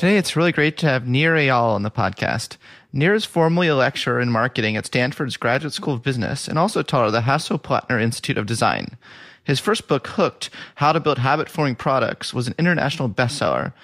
Today, it's really great to have Nir Eyal on the podcast. Nir is formerly a lecturer in marketing at Stanford's Graduate School of Business and also taught at the Hasso-Plattner Institute of Design. His first book, Hooked How to Build Habit Forming Products, was an international bestseller.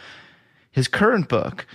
His current book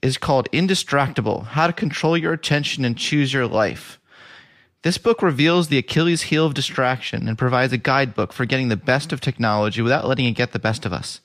is called Indistractable How to Control Your Attention and Choose Your Life. This book reveals the Achilles heel of distraction and provides a guidebook for getting the best of technology without letting it get the best of us.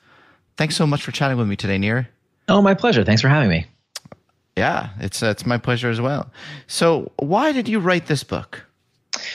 Thanks so much for chatting with me today, Nir. Oh, my pleasure. Thanks for having me. Yeah, it's it's my pleasure as well. So, why did you write this book?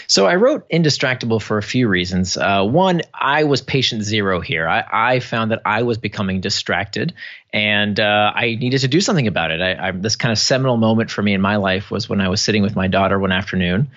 So I wrote Indistractable for a few reasons. Uh, one, I was patient zero here. I, I, found that I was becoming distracted, and uh, I needed to do something about it. I, I, this kind of seminal moment for me in my life was when I was sitting with my daughter one afternoon,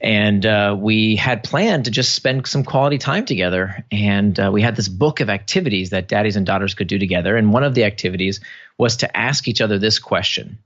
and uh, we had planned to just spend some quality time together. And uh, we had this book of activities that daddies and daughters could do together. And one of the activities was to ask each other this question: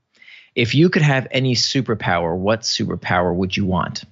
If you could have any superpower, what superpower would you want?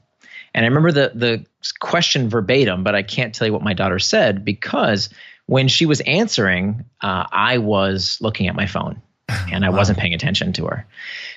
And I remember the the question verbatim, but I can't tell you what my daughter said because when she was answering, uh, I was looking at my phone and I wow. wasn't paying attention to her.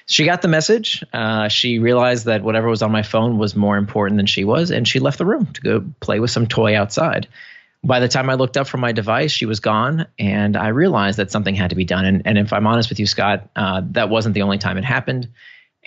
She got the message. Uh, she realized that whatever was on my phone was more important than she was, and she left the room to go play with some toy outside. By the time I looked up from my device, she was gone, and I realized that something had to be done. And, and if I'm honest with you, Scott, uh, that wasn't the only time it happened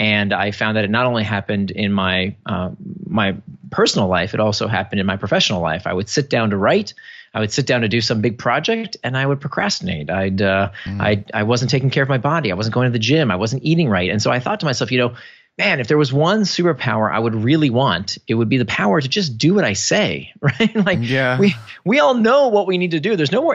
and I found that it not only happened in my uh, my personal life, it also happened in my professional life. I would sit down to write, I would sit down to do some big project, and I would procrastinate. I'd uh, mm. I I wasn't taking care of my body. I wasn't going to the gym. I wasn't eating right, and so I thought to myself, you know, man, if there was one superpower I would really want, it would be the power to just do what I say, right? like yeah. we we all know what we need to do. There's no more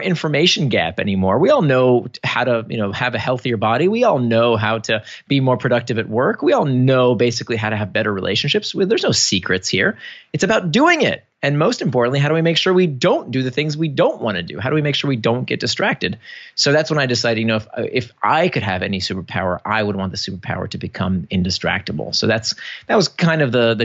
information gap anymore. We all know how to, you know, have a healthier body. We all know how to be more productive at work. We all know basically how to have better relationships. There's no secrets here. It's about doing it. And most importantly, how do we make sure we don't do the things we don't want to do? How do we make sure we don't get distracted? So that's when I decided, you know, if, if I could have any superpower, I would want the superpower to become indistractable. So that's that was kind of the the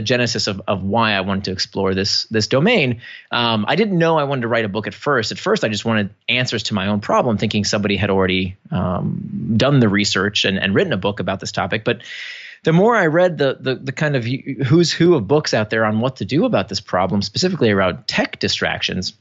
genesis of, of why I wanted to explore this this domain. Um, I didn't know I wanted to write a book at first. At first, I just wanted answers to my own problem, thinking somebody had already um, done the research and, and written a book about this topic. But the more I read the, the the kind of who's who of books out there on what to do about this problem, specifically around tech distractions,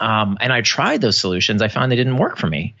um, and I tried those solutions, I found they didn't work for me.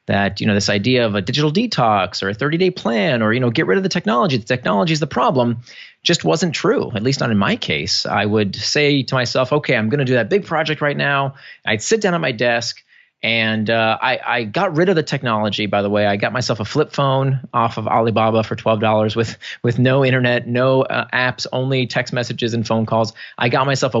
that you know this idea of a digital detox or a 30 day plan or you know get rid of the technology the technology is the problem just wasn't true. At least not in my case. I would say to myself okay i'm going to do that big project right now. I'd sit down at my desk and uh, I, I, got rid of the technology. By the way, I got myself a flip phone off of Alibaba for twelve dollars with with no internet, no uh, apps, only text messages and phone calls. I got myself a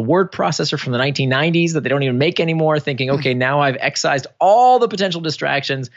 word processor from the 1990s that they don't even make anymore. Thinking, okay, now I've excised all the potential distractions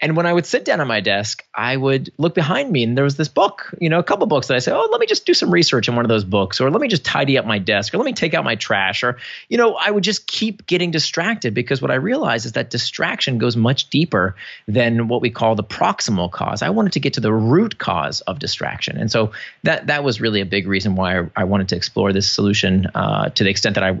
and when I would sit down at my desk, I would look behind me and there was this book, you know, a couple books that I said, oh, let me just do some research in one of those books, or let me just tidy up my desk, or let me take out my trash, or, you know, I would just keep getting distracted because what I realized is that distraction goes much deeper than what we call the proximal cause. I wanted to get to the root cause of distraction. And so that that was really a big reason why I, I wanted to explore this solution uh, to the extent that I,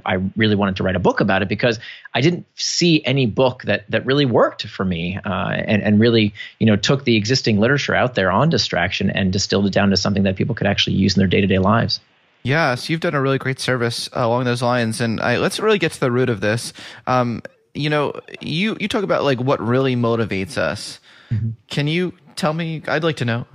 I really wanted to write a book about it because I didn't see any book that that really worked for me uh, and and really you know took the existing literature out there on distraction and distilled it down to something that people could actually use in their day to day lives. Yeah, so you've done a really great service uh, along those lines, and I, let's really get to the root of this. Um, you know, you you talk about like what really motivates us. Mm-hmm. Can you tell me? I'd like to know.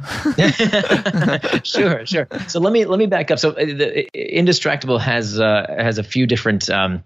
sure, sure. So let me let me back up. So uh, the, Indistractable has uh, has a few different. Um,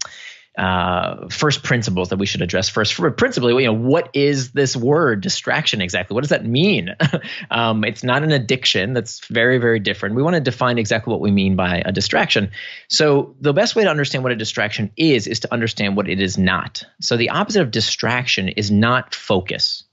uh, first principles that we should address first. Principally, you know, what is this word distraction exactly? What does that mean? um, it's not an addiction. That's very, very different. We want to define exactly what we mean by a distraction. So the best way to understand what a distraction is is to understand what it is not. So the opposite of distraction is not focus.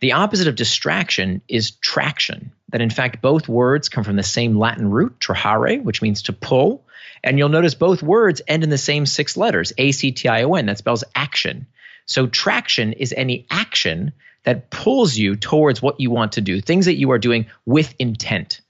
The opposite of distraction is traction. That in fact both words come from the same Latin root, trahere, which means to pull and you'll notice both words end in the same six letters, A C T I O N. That spells action. So traction is any action that pulls you towards what you want to do, things that you are doing with intent.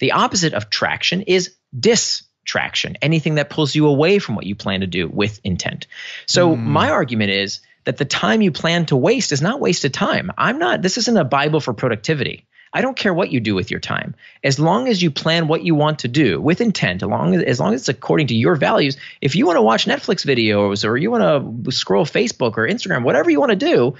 The opposite of traction is distraction, anything that pulls you away from what you plan to do with intent. So mm. my argument is that the time you plan to waste is not wasted time. I'm not, this isn't a Bible for productivity. I don't care what you do with your time. As long as you plan what you want to do with intent, as long as, as long as it's according to your values, if you want to watch Netflix videos or you want to scroll Facebook or Instagram, whatever you want to do,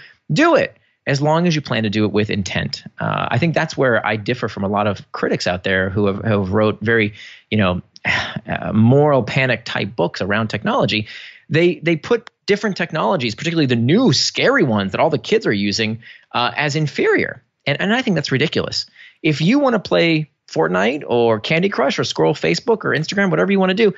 do it as long as you plan to do it with intent. Uh, I think that's where I differ from a lot of critics out there who have, have wrote very, you know, uh, moral panic type books around technology. They they put different technologies, particularly the new scary ones that all the kids are using, uh, as inferior. And, and I think that's ridiculous. If you want to play Fortnite or Candy Crush or scroll Facebook or Instagram, whatever you want to do,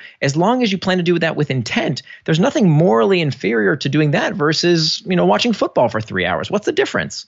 as long as you plan to do that with intent, there's nothing morally inferior to doing that versus, you know, watching football for three hours. What's the difference?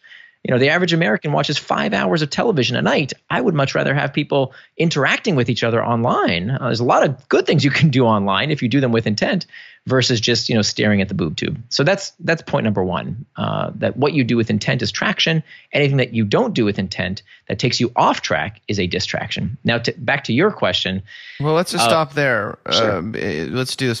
You know the average american watches five hours of television a night. I would much rather have people interacting with each other online. Uh, there's a lot of good things you can do online if you do them with intent versus just you know staring at the boob tube. So that's that's point number one uh, that what you do with intent is traction. Anything that you don't do with intent that takes you off track is a distraction. Now to, back to your question well let's just uh, stop there. sure. Uh, eh, let's do this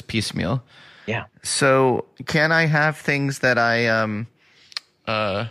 piecemeal. Yeah. So can i have things that i um uh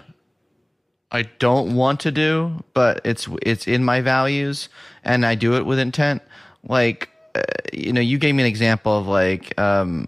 I don't want to do, but it's it's in my values, and I do it with intent. Like, uh, you know, you gave me an example of like, um,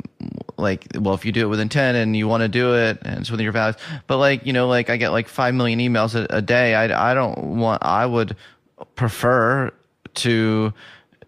like, well, if you do it with intent and you want to do it, and it's within your values. But like, you know, like I get like five million emails a, a day. I I don't want. I would prefer to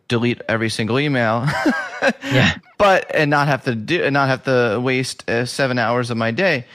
delete every single email. yeah. But and not have to do and not have to waste uh, seven hours of my day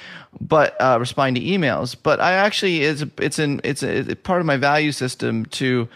but uh, responding to emails. But I actually it's it's an it's a, it's part of my value system to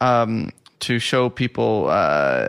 um, to show people uh,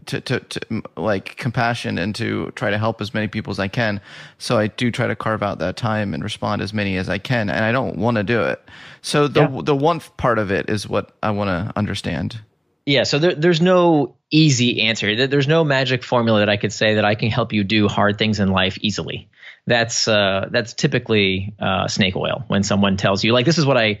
to, to, to like compassion and to try to help as many people as I can. So I do try to carve out that time and respond as many as I can, and I don't want to do it. So the yeah. the one part of it is what I want to understand. Yeah, so there, there's no easy answer. There's no magic formula that I could say that I can help you do hard things in life easily that's uh, that's typically uh, snake oil when someone tells you like this is what I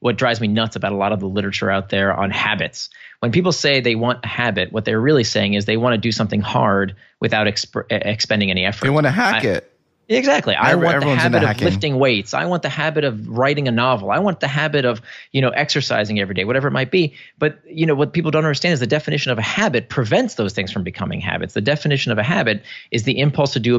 what drives me nuts about a lot of the literature out there on habits. When people say they want a habit, what they're really saying is they want to do something hard without exp- expending any effort. They want to hack I, it. Exactly. I want the habit of hacking. lifting weights. I want the habit of writing a novel. I want the habit of, you know, exercising every day, whatever it might be. But, you know, what people don't understand is the definition of a habit prevents those things from becoming habits. The definition of a habit is the impulse to do a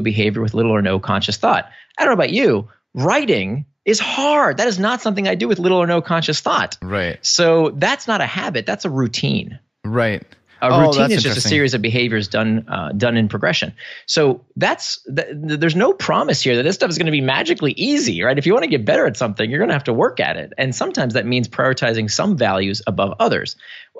behavior with little or no conscious thought. I don't know about you, writing is hard. That is not something I do with little or no conscious thought. Right. So that's not a habit. That's a routine. Right. A Oh, routine is just a series of behaviors done uh, done in progression. So that's th- th- there's no promise here that this stuff is going to be magically easy, right? If you want to get better at something, you're going to have to work at it, and sometimes that means prioritizing some values above others.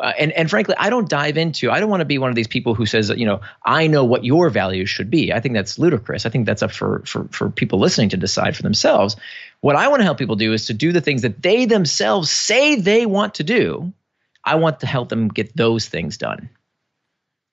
Uh, and and frankly, I don't dive into. I don't want to be one of these people who says, you know, I know what your values should be. I think that's ludicrous. I think that's up for for for people listening to decide for themselves. What I want to help people do is to do the things that they themselves say they want to do. I want to help them get those things done.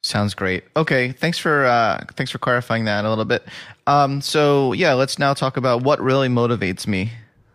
Sounds great. Okay, thanks for uh, thanks for clarifying that a little bit. Um, so yeah, let's now talk about what really motivates me.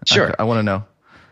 Sure. I, want to know.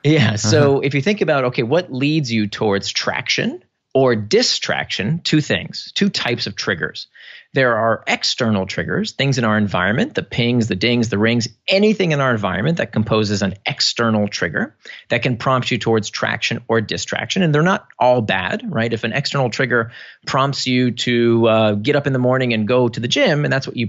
Yeah. So if you think about, okay, what leads you towards traction or distraction? Two things, two types of triggers. There are external triggers, things in our environment, the pings, the dings, the rings, anything in our environment that composes an external trigger that can prompt you towards traction or distraction. And they're not all bad, right? If an external trigger prompts you to uh, get up in the morning and go to the gym, and that's what you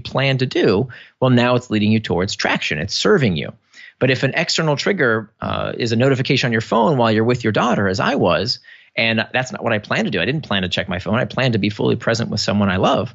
plan to do, well, now it's leading you towards traction. It's serving you. But if an external trigger uh, is a notification on your phone while you're with your daughter, as I was, and that's not what I planned to do. I didn't plan to check my phone. I planned to be fully present with someone I love.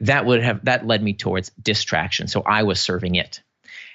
That would have that led me towards distraction. So I was serving it.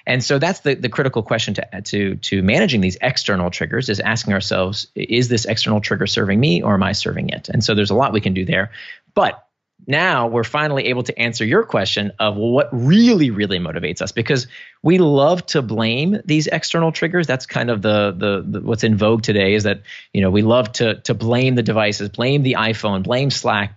And so that's the, the critical question to, to, to managing these external triggers is asking ourselves, is this external trigger serving me or am I serving it? And so there's a lot we can do there. But now we're finally able to answer your question of well, what really, really motivates us because we love to blame these external triggers. That's kind of the, the, the what's in vogue today is that you know we love to to blame the devices, blame the iPhone, blame Slack,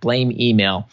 blame email.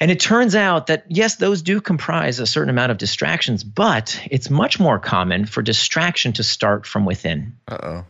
And it turns out that yes, those do comprise a certain amount of distractions, but it's much more common for distraction to start from within. Uh oh.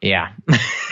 Yeah.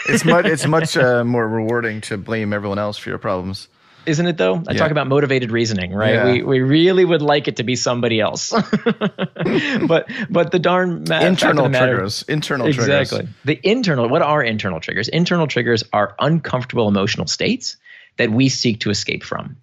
It's much it's much uh, more rewarding to blame everyone else for your problems. Isn't it though? I Yeah. talk about motivated reasoning, right? Yeah. We we really would like it to be somebody else. but but the darn ma- internal the matter- triggers. Internal exactly. triggers. The internal what are internal triggers? Internal triggers are uncomfortable emotional states that we seek to escape from.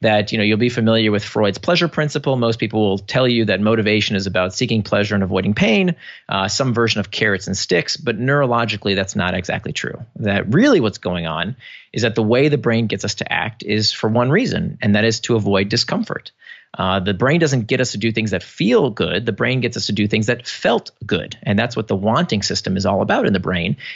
That you know you'll be familiar with Freud's pleasure principle. Most people will tell you that motivation is about seeking pleasure and avoiding pain. Uh, some version of carrots and sticks, but neurologically that's not exactly true. That really what's going on is that the way the brain gets us to act is for one reason, and that is to avoid discomfort. Uh, the brain doesn't get us to do things that feel good. The brain gets us to do things that felt good. And that's what the wanting system is all about in the brain.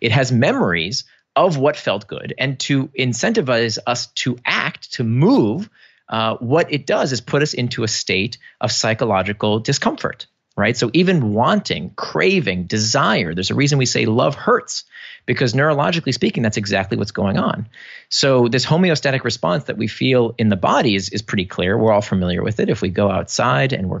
It has memories of what felt good. And to incentivize us to act, to move, uh, what it does is put us into a state of psychological discomfort, right? So even wanting, craving, desire, there's a reason we say love hurts because neurologically speaking, that's exactly what's going on. So this homeostatic response that we feel in the body is, is pretty clear. We're all familiar with it. If we go outside and we're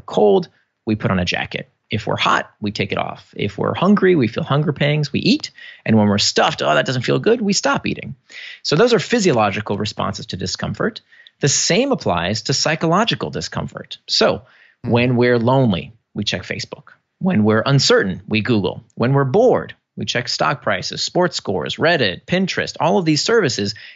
cold, we put on a jacket. If we're hot, we take it off. If we're hungry, we feel hunger pangs, we eat. And when we're stuffed, oh, that doesn't feel good, we stop eating. So those are physiological responses to discomfort. The same applies to psychological discomfort. So hmm. when we're lonely, we check Facebook. When we're uncertain, we Google. When we're bored, we check stock prices, sports scores, Reddit, Pinterest. All of these services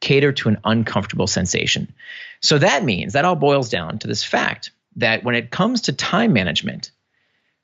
cater to an uncomfortable sensation. So that means that all boils down to this fact that when it comes to time management,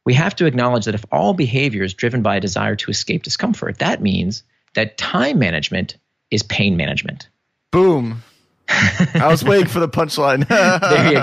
we have to acknowledge that if all behavior is driven by a desire to escape discomfort, that means that time management is pain management. Boom. I was waiting for the punchline. There you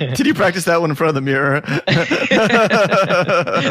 go. Did you practice that one in front of the mirror?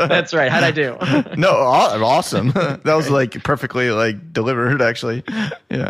That's right. How'd I do? no, awesome. That was like perfectly like delivered actually. Yeah.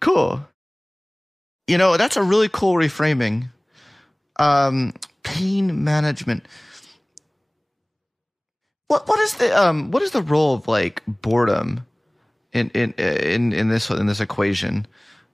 Cool. You know, that's a really cool reframing. Um pain management. What what is the um what is the role of like boredom in in in in this in this equation?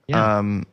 Yeah. Um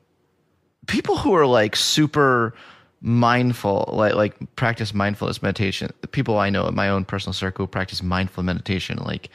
people who are like super mindful like like practice mindfulness meditation the people i know in my own personal circle practice mindful meditation like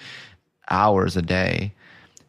hours a day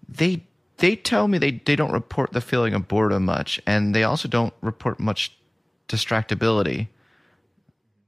they they tell me they they don't report the feeling of boredom much and they also don't report much distractibility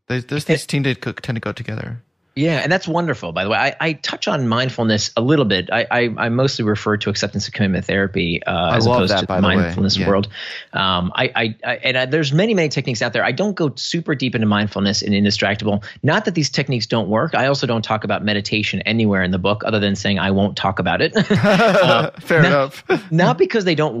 they, those these tend to tend to go together Yeah, and that's wonderful. By the way, I, I touch on mindfulness a little bit. I, I, I mostly refer to acceptance and commitment therapy uh, as opposed that, to the mindfulness Yeah. world. Um, I, I, and I, there's many many techniques out there. I don't go super deep into mindfulness and Indistractable. Not that these techniques don't work. I also don't talk about meditation anywhere in the book, other than saying I won't talk about it. Fair enough. not because they don't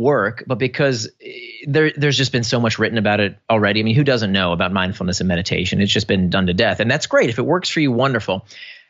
work, but because eh, there, there's just been so much written about it already. I mean, who doesn't know about mindfulness and meditation? It's just been done to death, and that's great. If it works for you, wonderful.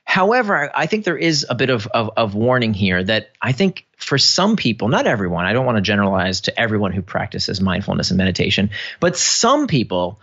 However, I think there is a bit of, of, of warning here that I think for some people, not everyone, I don't want to generalize to everyone who practices mindfulness and meditation, but some people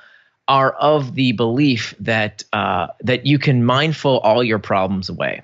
are of the belief that uh, that you can mindful all your problems away.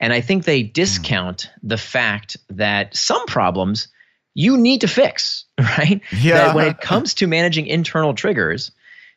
And I think they discount the fact that some problems you need to fix, right? Yeah. That when it comes to managing internal triggers,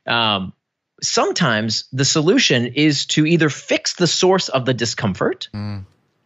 um, sometimes the solution is to either fix the source of the discomfort,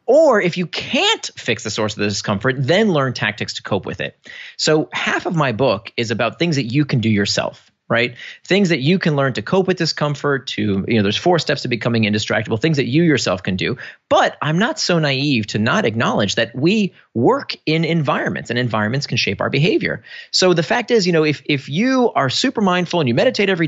or if you can't fix the source of the discomfort, then learn tactics to cope with it. So, half of my book is about things that you can do yourself. Right, things that you can learn to cope with discomfort. To you know, there's four steps to becoming indistractable. Things that you yourself can do. But I'm not so naive to not acknowledge that we work in environments, and environments can shape our behavior. So the fact is, you know, if if you are super mindful and you meditate every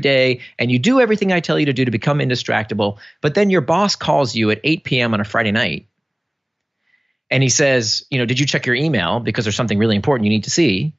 day and you do everything I tell you to do to become indistractable, but then your boss calls you at 8 p.m. on a Friday night and he says, you know, did you check your email because there's something really important you need to see?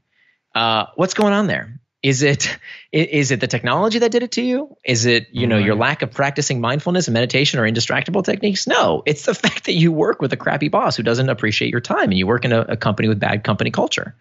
Uh, what's going on there? Is it is it the technology that did it to you? Is it you know your lack of practicing mindfulness and meditation or indistractable techniques? No, it's the fact that you work with a crappy boss who doesn't appreciate your time, and you work in a, a company with bad company culture.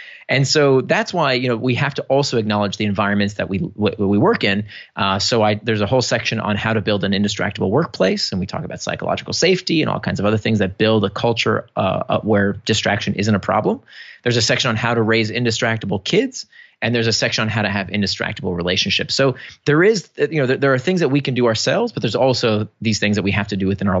And so that's why you know we have to also acknowledge the environments that we we work in. Uh, so I there's a whole section on how to build an indistractable workplace, and we talk about psychological safety and all kinds of other things that build a culture uh, uh, where distraction isn't a problem. There's a section on how to raise indistractable kids, and there's a section on how to have indistractable relationships. So there is you know there, there are things that we can do ourselves, but there's also these things that we have to do within our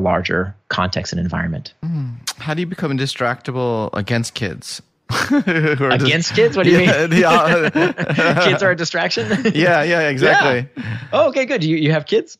larger context and environment. Mm. How do you become indistractable against kids? Are just- Against kids, what do you yeah, mean? yeah, kids are a distraction. yeah, yeah, exactly. Oh, okay, good. You you have kids?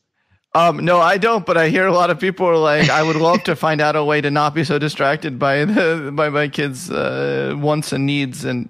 Um, no, I don't, but I hear a lot of people are like, I would love to find out a way to not be so distracted by the by my kids' uh, wants and needs, and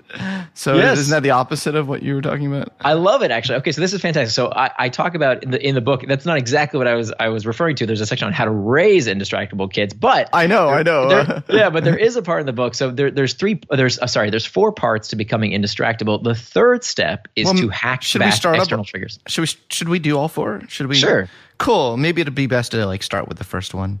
so Yes. isn't that the opposite of what you were talking about? I love it actually. Okay, so this is fantastic. So I, I talk about in the in the book. That's not exactly what I was I was referring to. There's a section on how to raise indistractable kids, but I know, I know. there- yeah, but there is a part in the book. So there, there's three. There's uh, sorry. There's four parts to becoming indistractable. The third step is Well, to hack should we back start up- external triggers. Should we should we do all four? Should we? Sure. Cool. Maybe it'd be best to like start with the first one.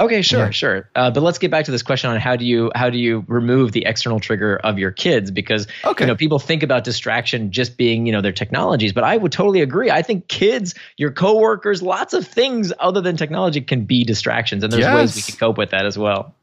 Okay, sure, Yeah. sure. Uh, but let's get back to this question on how do you how do you remove the external trigger of your kids because Okay. you know people think about distraction just being you know their technologies, but I would totally agree. I think kids, your coworkers, lots of things other than technology can be distractions, and there's ways we can cope with that as well.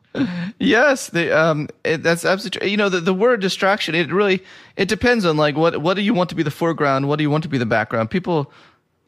Yes, the um, it, that's absolutely. You know, the, the word distraction. It really it depends on like what what do you want to be the foreground, what do you want to be the background. People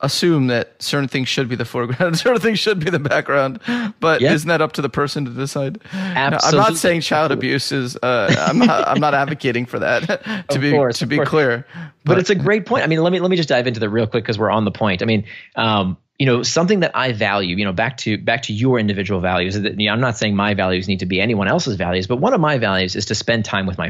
assume that certain things should be the foreground, certain things should be the background, but Yeah. isn't that up to the person to decide? No, I'm not saying child abuse is. Uh, I'm not. I'm not advocating for that. to Of be course, to be course. clear, but it's a great point. I mean, let me let me just dive into that real quick because we're on the point. I mean, um, you know, something that I value, you know, back to back to your individual values. That, you know, I'm not saying my values need to be anyone else's values, but one of my values is to spend time with my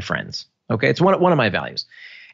friends. Okay, it's one one of my values.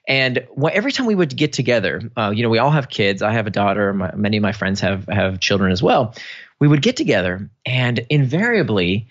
And wh- every time we would get together, uh, you know, we all have kids. I have a daughter. My, many of my friends have have children as well. We would get together, and invariably,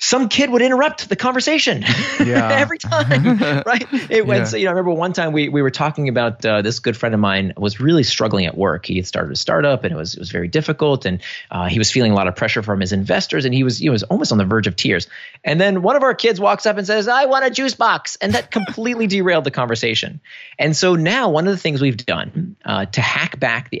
some kid would interrupt the conversation Yeah. every time, right? It went. Yeah. So, you know, I remember one time we we were talking about uh, this good friend of mine was really struggling at work. He had started a startup, and it was it was very difficult, and uh, he was feeling a lot of pressure from his investors, and he was he was almost on the verge of tears. And then one of our kids walks up and says, "I want a juice box," and that completely derailed the conversation. And so now one of the things we've done uh, to hack back the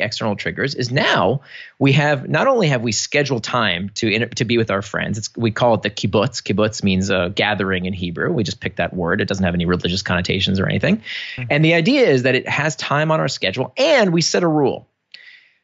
external triggers is now we have not only have we scheduled time to to be with our friends. It's we call it the kibbutz. Kibbutz means a gathering in Hebrew. We just picked that word. It doesn't have any religious connotations or anything. And the idea is that it has time on our schedule, and we set a rule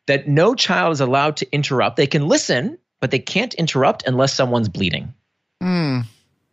that no child is allowed to interrupt. They can listen, but they can't interrupt unless someone's bleeding. Hmm.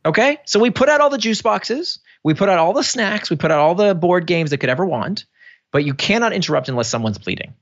Okay. So we put out all the juice boxes, we put out all the snacks, we put out all the board games they could ever want, but you cannot interrupt unless someone's bleeding.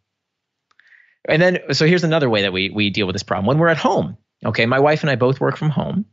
And then, so here's another way that we we deal with this problem when we're at home. Okay, my wife and I both work from home.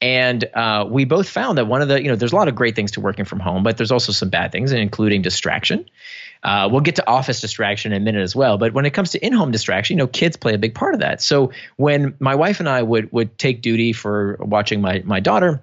And uh, we both found that one of the, you know, there's a lot of great things to working from home, but there's also some bad things, including distraction. Uh, we'll get to office distraction in a minute as well. But when it comes to in-home distraction, you know, kids play a big part of that. So when my wife and I would would take duty for watching my my daughter,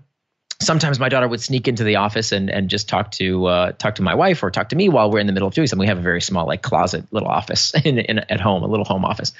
sometimes my daughter would sneak into the office and, and just talk to uh, talk to my wife or talk to me while we're in the middle of doing something. We have a very small like closet little office in, in at home, a little home office.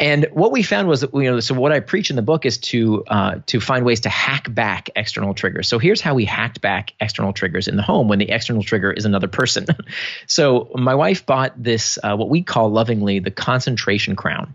And what we found was that you know, so what I preach in the book is to uh, to find ways to hack back external triggers. So here's how we hacked back external triggers in the home when the external trigger is another person. so my wife bought this uh, what we call lovingly the concentration crown.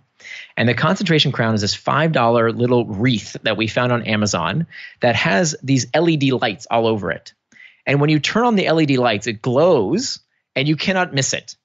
And the concentration crown is this $5 little wreath that we found on Amazon that has these LED lights all over it. And when you turn on the LED lights, it glows and you cannot miss it.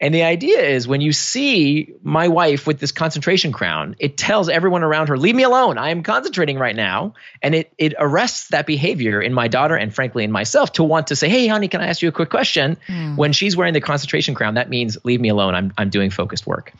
And the idea is when you see my wife with this concentration crown, it tells everyone around her, leave me alone. I am concentrating right now. And it, it arrests that behavior in my daughter and frankly in myself to want to say, hey, honey, can I ask you a quick question? Mm. When she's wearing the concentration crown, that means leave me alone. I'm, I'm doing focused work.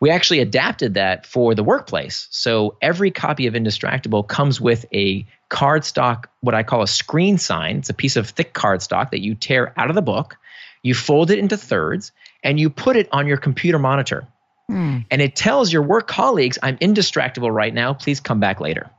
We actually adapted that for the workplace. So every copy of Indistractable comes with a cardstock, what I call a screen sign. It's a piece of thick cardstock that you tear out of the book. You fold it into thirds and you put it on your computer monitor. Hmm. And it tells your work colleagues, I'm indistractable right now. Please come back later.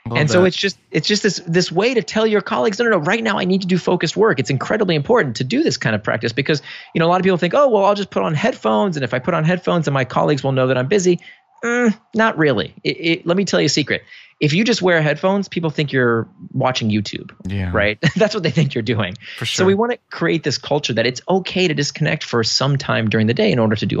and that. so it's just it's just this this way to tell your colleagues, no, no, no, right now I need to do focused work. It's incredibly important to do this kind of practice because you know a lot of people think, oh, well, I'll just put on headphones, and if I put on headphones, then my colleagues will know that I'm busy. Mm, not really. It, it, let me tell you a secret if you just wear headphones, people think you're watching YouTube. Yeah. Right. That's what they think you're doing. For sure. So we want to create this culture that it's okay to disconnect for some time during the day in order to do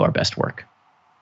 our best work.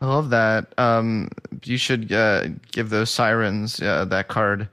I love that. Um, you should uh, give those sirens uh, that card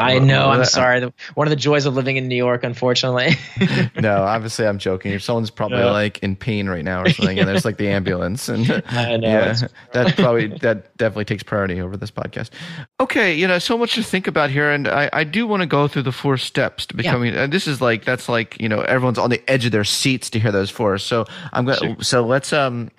I know. I'm sorry. One of the joys of living in New York, unfortunately. no, obviously I'm joking. Someone's probably yeah. like in pain right now or something, and there's like the ambulance, and I know. Yeah, that probably that definitely takes priority over this podcast. Okay, you know, so much to think about here, and I, I do want to go through the four steps to becoming. Yeah. this is like that's like you know everyone's on the edge of their seats to hear those four. So I'm gonna. Sure. So let's um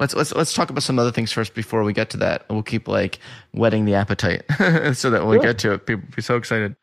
let's let's let's talk about some other things first before we get to that. We'll keep like whetting the appetite so that when we get to it, people be so excited.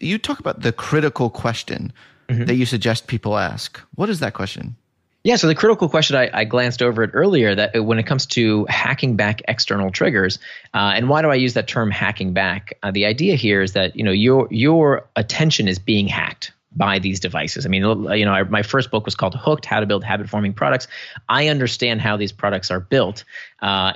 You talk about the critical question mm-hmm. that you suggest people ask. What is that question? Yeah, so the critical question I, I, glanced over it earlier that when it comes to hacking back external triggers, uh, and why do I use that term hacking back? Uh, the idea here is that you know your your attention is being hacked by these devices. I mean, you know, I, my first book was called Hooked: How to Build Habit-Forming Products. I understand how these products are built, uh,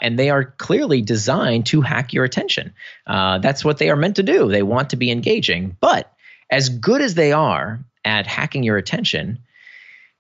and they are clearly designed to hack your attention. Uh, that's what they are meant to do. They want to be engaging, but as good as they are at hacking your attention,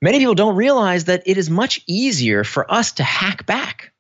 many people don't realize that it is much easier for us to hack back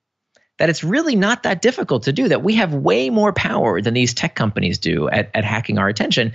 that it's really not that difficult to do that we have way more power than these tech companies do at, at hacking our attention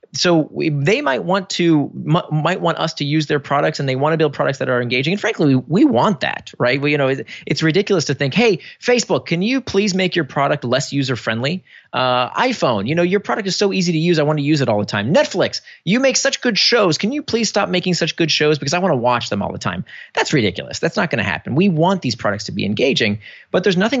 so we, they might want to m- might want us to use their products and they want to build products that are engaging. And frankly we, we want that right? We, you know it, it's ridiculous to think hey facebook can you please make your product less user friendly uh, iphone you know your product is so easy to use i want to use it all the time. Netflix you make such good shows. Can you please stop making such good shows because i want to watch them all the time? That's ridiculous. That's not going to happen. We want these products to be engaging but there's nothing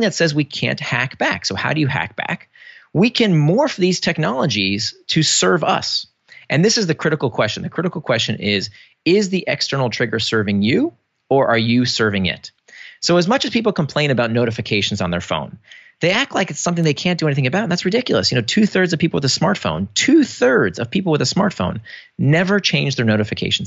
that says we can't hack back. So how do you hack back we can morph these technologies to serve us. And this is the critical question. The critical question is Is the external trigger serving you or are you serving it? So, as much as people complain about notifications on their phone, they act like it's something they can't do anything about. And that's ridiculous. You know, two thirds of people with a smartphone, two thirds of people with a smartphone never change their notification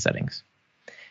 settings.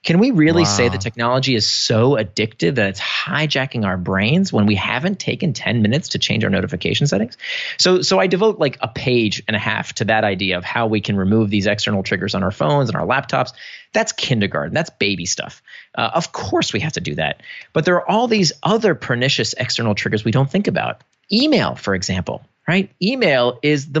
Can we really wow. say the technology is so addictive that it's hijacking our brains when we haven't taken 10 minutes to change our notification settings? So so I devote like a page and a half to that idea of how we can remove these external triggers on our phones and our laptops. That's kindergarten. That's baby stuff. Uh, of course we have to do that. But there are all these other pernicious external triggers we don't think about. Email, for example right? Email is the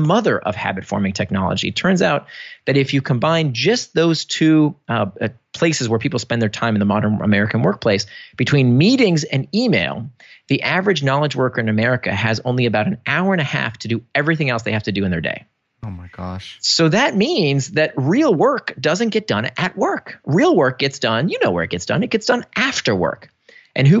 mother of habit forming technology. It turns out that if you combine just those two uh, uh, places where people spend their time in the modern American workplace, between meetings and email, the average knowledge worker in America has only about an hour and a half to do everything else they have to do in their day. Oh my gosh. So that means that real work doesn't get done at work. Real work gets done, you know where it gets done, it gets done after work. And who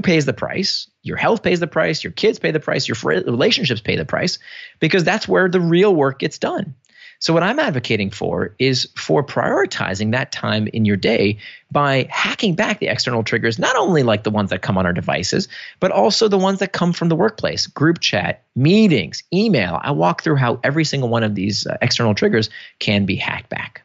pays the price? Your health pays the price, your kids pay the price, your relationships pay the price, because that's where the real work gets done. So, what I'm advocating for is for prioritizing that time in your day by hacking back the external triggers, not only like the ones that come on our devices, but also the ones that come from the workplace, group chat, meetings, email. I walk through how every single one of these uh, external triggers can be hacked back.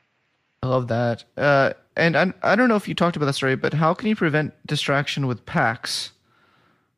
I love that. Uh, and I, I don't know if you talked about this already, but how can you prevent distraction with pacts?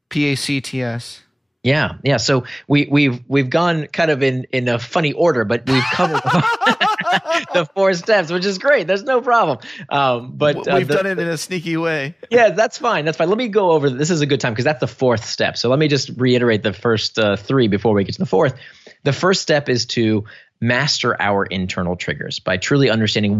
P A C T S. Yeah, yeah. So we we've we've gone kind of in in a funny order, but we've covered the four steps, which is great. There's no problem. Um, but uh, we've the, done it in a sneaky way. Yeah, that's fine. That's fine. Let me go over. This is a good time because that's the fourth step. So let me just reiterate the first uh, three before we get to the fourth. The first step is to master our internal triggers by truly understanding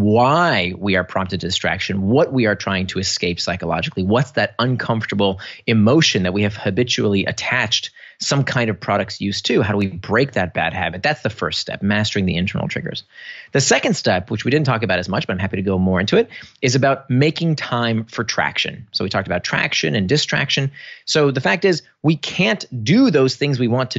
why we are prompted to distraction, what we are trying to escape psychologically, what's that uncomfortable emotion that we have habitually attached some kind of product's use to. How do we break that bad habit? That's the first step, mastering the internal triggers. The second step, which we didn't talk about as much, but I'm happy to go more into it, is about making time for traction. So we talked about traction and distraction. So the fact is, we can't do those things we want to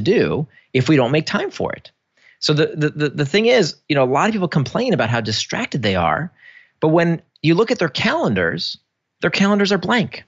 do if we don't make time for it. So the, the the the thing is, you know, a lot of people complain about how distracted they are, but when you look at their calendars, their calendars are blank.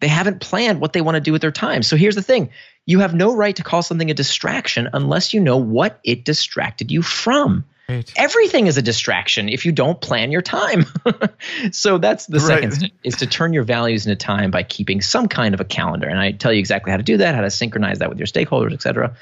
They haven't planned what they want to do with their time. So here's the thing you have no right to call something a distraction unless you know what it distracted you from. Right. Everything is a distraction if you don't plan your time. so that's the right. second is to turn your values into time by keeping some kind of a calendar. And I tell you exactly how to do that, how to synchronize that with your stakeholders, et cetera.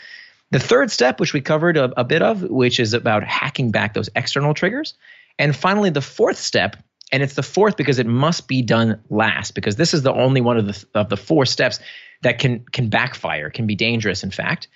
The third step, which we covered a, a bit of, which is about hacking back those external triggers. And finally, the fourth step and it's the fourth because it must be done last because this is the only one of the of the four steps that can can backfire can be dangerous in fact.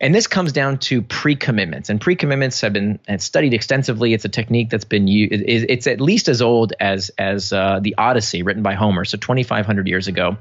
And this comes down to pre-commitments. And pre-commitments have been studied extensively. It's a technique that's been used it's at least as old as as uh, the odyssey written by homer so 2500 years ago.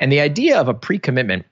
And the idea of a pre-commitment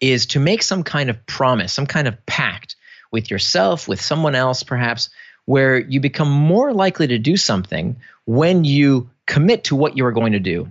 is to make some kind of promise some kind of pact with yourself with someone else perhaps where you become more likely to do something when you commit to what you are going to do.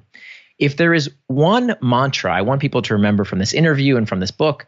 If there is one mantra I want people to remember from this interview and from this book,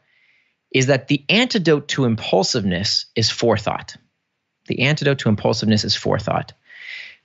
is that the antidote to impulsiveness is forethought. The antidote to impulsiveness is forethought.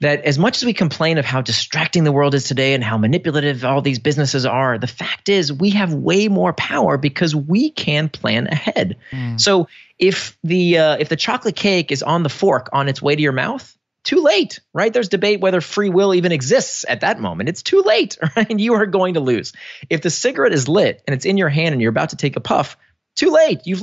That as much as we complain of how distracting the world is today and how manipulative all these businesses are, the fact is we have way more power because we can plan ahead. Mm. So if the uh, if the chocolate cake is on the fork on its way to your mouth, too late, right? There's debate whether free will even exists at that moment. It's too late, right? And you are going to lose. If the cigarette is lit and it's in your hand and you're about to take a puff, too late. You've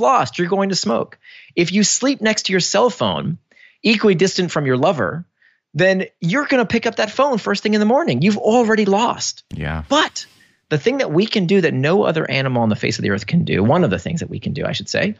lost. You're going to smoke. If you sleep next to your cell phone, equidistant from your lover, then you're going to pick up that phone first thing in the morning. You've already lost. Yeah. But the thing that we can do that no other animal on the face of the earth can do, one of the things that we can do, I should say,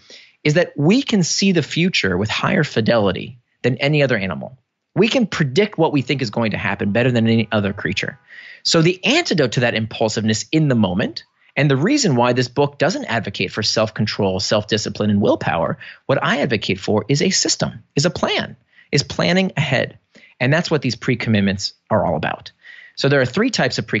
is that we can see the future with higher fidelity than any other animal we can predict what we think is going to happen better than any other creature. So, the antidote to that impulsiveness in the moment, and the reason why this book doesn't advocate for self control, self discipline, and willpower, what I advocate for is a system, is a plan, is planning ahead. And that's what these pre commitments are all about. So, there are three types of pre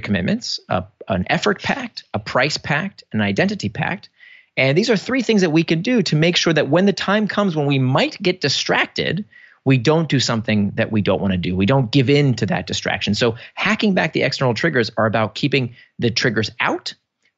commitments an effort pact, a price pact, an identity pact. And these are three things that we can do to make sure that when the time comes when we might get distracted, we don't do something that we don't want to do. We don't give in to that distraction. So hacking back the external triggers are about keeping the triggers out.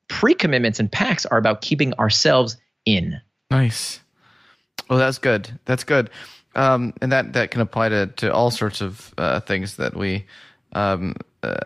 Pre-commitments and pacts are about keeping ourselves in. Nice. Well, that's good. That's good. Um, and that, that can apply to, to all sorts of uh, things that we um, uh,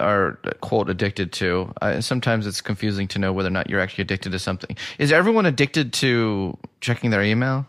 are quote addicted to. Uh, sometimes it's confusing to know whether or not you're actually addicted to something. Is everyone addicted to checking their email?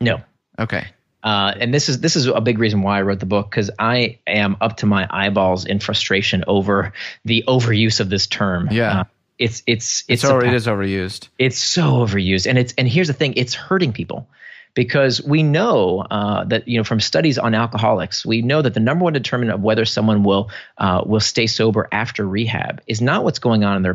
No. Okay. Uh, and this is this is a big reason why I wrote the book because I am up to my eyeballs in frustration over the overuse of this term. Yeah. Uh, it's it's it's, it's already, it is overused. It's so overused, and it's and here's the thing: it's hurting people because we know uh, that you know from studies on alcoholics, we know that the number one determinant of whether someone will uh, will stay sober after rehab is not what's going on in their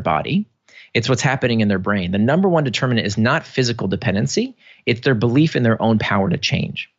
body. It's what's happening in their brain. The number one determinant is not physical dependency; it's their belief in their own power to change.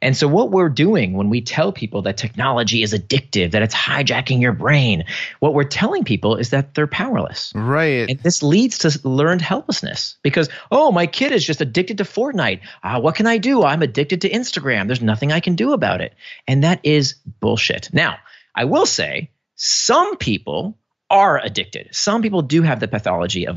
And so, what we're doing when we tell people that technology is addictive, that it's hijacking your brain, what we're telling people is that they're powerless. Right. And this leads to learned helplessness because, oh, my kid is just addicted to Fortnite. Uh, what can I do? I'm addicted to Instagram. There's nothing I can do about it. And that is bullshit. Now, I will say, some people are addicted. Some people do have the pathology of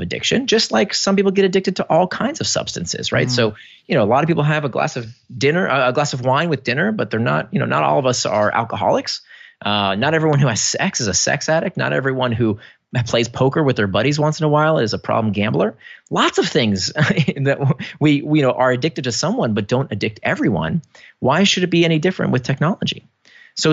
addiction, just like some people get addicted to all kinds of substances, right? Mm. So, you know, a lot of people have a glass of dinner, a glass of wine with dinner, but they're not, you know, not all of us are alcoholics. Uh, not everyone who has sex is a sex addict. Not everyone who plays poker with their buddies once in a while is a problem gambler. Lots of things that we, we you know are addicted to someone, but don't addict everyone. Why should it be any different with technology? So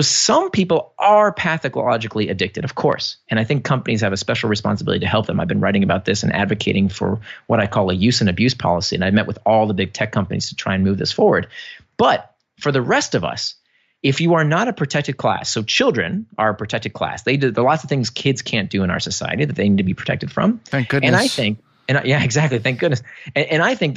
some people are pathologically addicted, of course. And I think companies have a special responsibility to help them. I've been writing about this and advocating for what I call a use and abuse policy. And I've met with all the big tech companies to try and move this forward. But for the rest of us, if you are not a protected class, so children are a protected class. They do there are lots of things kids can't do in our society that they need to be protected from. Thank goodness. And I think and I, yeah, exactly. Thank goodness. And, and I think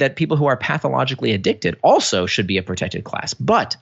that people who are pathologically addicted also should be a protected class. But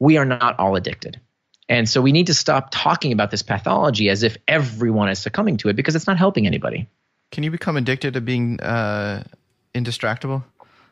we are not all addicted. And so we need to stop talking about this pathology as if everyone is succumbing to it because it's not helping anybody. Can you become addicted to being uh, indistractable?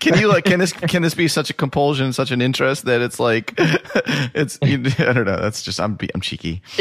can you like can this can this be such a compulsion, such an interest that it's like it's I don't know. That's just I'm I'm cheeky.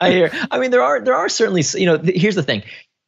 I hear. I mean, there are there are certainly you know. Here's the thing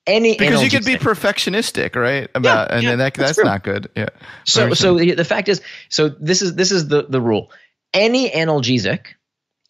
any because you could be perfectionistic, right? About yeah, and yeah, that, that's, that's not good. Yeah. So so the, the fact is, so this is this is the the rule. Any analgesic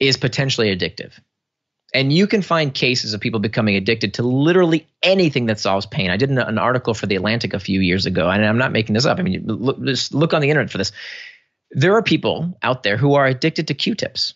is potentially addictive. And you can find cases of people becoming addicted to literally anything that solves pain. I did an, an article for The Atlantic a few years ago, and I'm not making this up. I mean, look, just look on the internet for this. There are people out there who are addicted to Q-tips.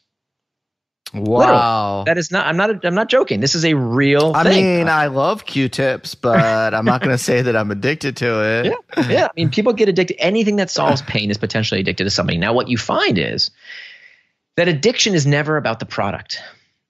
Wow, Literally. that is not. I'm not. I'm not joking. This is a real. I thing. mean, I love Q-tips, but I'm not going to say that I'm addicted to it. Yeah, yeah. I mean, people get addicted. Anything that solves pain is potentially addicted to somebody. Now, what you find is that addiction is never about the product.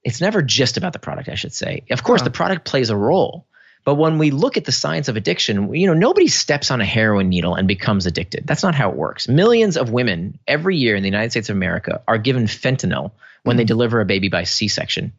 It's never just about the product. I should say. Of course, huh. the product plays a role, but when we look at the science of addiction, you know, nobody steps on a heroin needle and becomes addicted. That's not how it works. Millions of women every year in the United States of America are given fentanyl when they deliver a baby by C-section.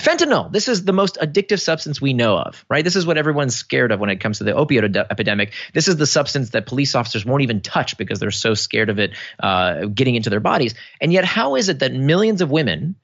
Fentanyl, this is the most addictive substance we know of, right? This is what everyone's scared of when it comes to the opioid ad- epidemic. This is the substance that police officers won't even touch because they're so scared of it uh, getting into their bodies. And yet, how is it that millions of women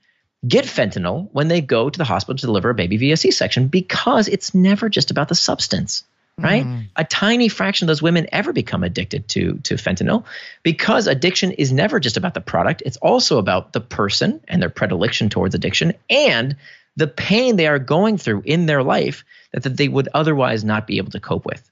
get fentanyl when they go to the hospital to deliver a baby via C section? Because it's never just about the substance right? Mm. A tiny fraction of those women ever become addicted to to fentanyl because addiction is never just about the product, it's also about the person and their predilection towards addiction and the pain they are going through in their life that, that they would otherwise not be able to cope with.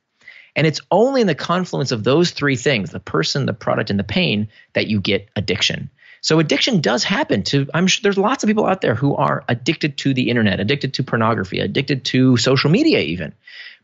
And it's only in the confluence of those three things, the person, the product and the pain that you get addiction. So addiction does happen to I'm sure there's lots of people out there who are addicted to the internet, addicted to pornography, addicted to social media even.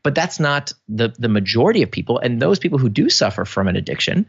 But that's not the the majority of people. And those people who do suffer from an addiction,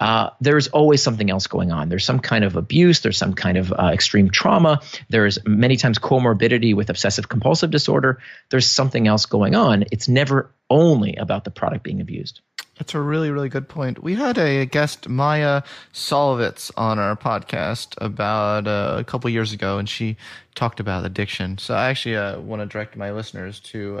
uh, there's always something else going on. There's some kind of abuse. There's some kind of uh, extreme trauma. There's many times comorbidity with obsessive compulsive disorder. There's something else going on. It's never only about the product being abused. That's a really, really good point. We had a guest, Maia Szalavitz, on our podcast about uh, a couple years ago, and she talked about addiction. So I actually uh, want to direct my listeners to,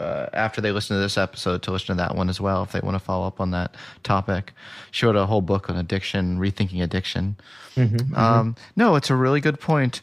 uh, after they listen to this episode, to listen to that one as well if they want to follow up on that topic. She wrote a whole book on addiction, rethinking addiction. Mm-hmm, um, mm-hmm. No, it's a really good point.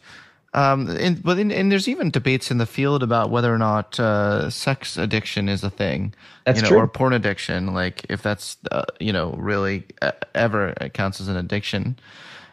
Um, and, but in, and there's even debates in the field about whether or not uh, sex addiction is a thing, that's you know, true. or porn addiction, like if that's uh, you know really uh, ever counts as an addiction.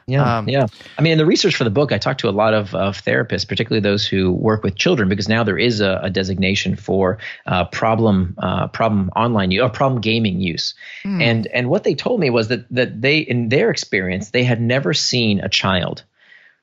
Yeah, um, yeah. I mean, in the research for the book, I talked to a lot of, of therapists, particularly those who work with children, because now there is a, a designation for uh, problem uh, problem online use or problem gaming use. Mm. And and what they told me was that that they, in their experience, they had never seen a child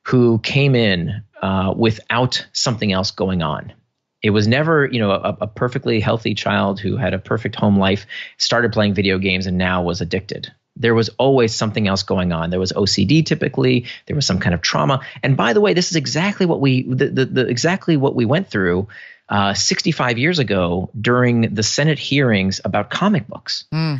who came in uh, without something else going on. It was never, you know, a, a, perfectly healthy child who had a perfect home life, started playing video games, and now was addicted. There was always something else going on. There was OCD typically. There was some kind of trauma. And by the way, this is exactly what we, the, the, the exactly what we went through uh, 65 years ago during the Senate hearings about comic books. Mm.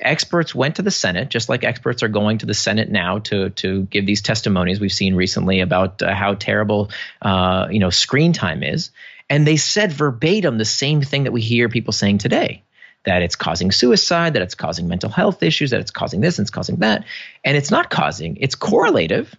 Experts went to the Senate, just like experts are going to the Senate now to to give these testimonies we've seen recently about uh, how terrible uh, you know screen time is, and they said verbatim the same thing that we hear people saying today that it's causing suicide, that it's causing mental health issues, that it's causing this and it's causing that. And it's not causing, it's correlative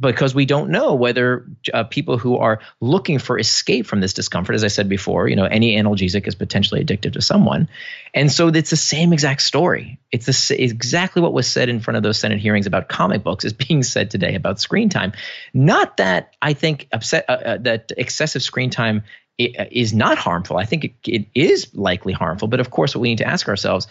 because we don't know whether uh, people who are looking for escape from this discomfort, as I said before, you know, any analgesic is potentially addictive to someone. And so it's the same exact story. It's exactly what was said in front of those Senate hearings about comic books is being said today about screen time. Not that I think upset, uh, uh, that excessive screen time is not harmful. I think it, it is likely harmful. But of course, what we need to ask ourselves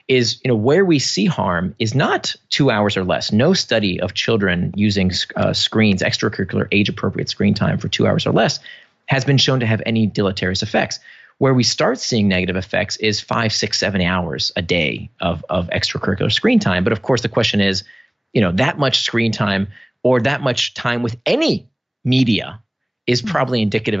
is you know where we see harm is not two hours or less. No study of children using uh, screens, extracurricular age appropriate screen time for two hours or less, has been shown to have any deleterious effects. Where we start seeing negative effects is five, six, seven hours a day of, of extracurricular screen time. But of course, the question is, you know, that much screen time or that much time with any media is hmm. probably indicative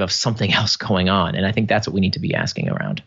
of something else going on. And I think that's what we need to be asking around.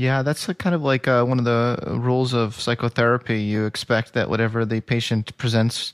Yeah, that's kind of like uh, one of the rules of psychotherapy. You expect that whatever the patient presents,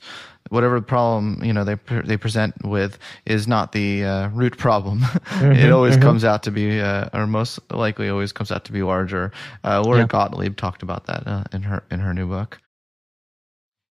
whatever problem you know they they present with, is not the uh, root problem. Mm-hmm, it always mm-hmm. comes out to be, uh, or most likely, always comes out to be larger. Uh, Lori yeah. Gottlieb talked about that uh, in her in her new book.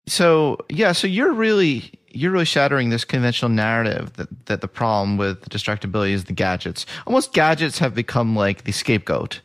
So yeah, so you're really you're really shattering this conventional narrative that, that the problem with distractibility is the gadgets. Almost gadgets have become like the scapegoat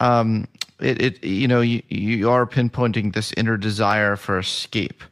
um, it, it you know you, you are pinpointing this inner desire for escape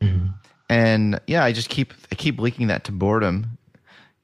mm-hmm. and yeah i just keep i keep linking that to boredom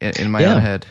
in, in my yeah. own head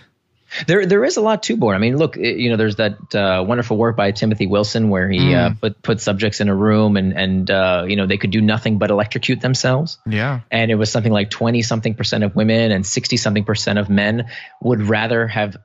there, there is a lot to boredom. I mean, look, you know, there's that uh, wonderful work by Timothy Wilson where he mm. uh, put put subjects in a room and and uh, you know they could do nothing but electrocute themselves. Yeah, and it was something like twenty something percent of women and sixty something percent of men would rather have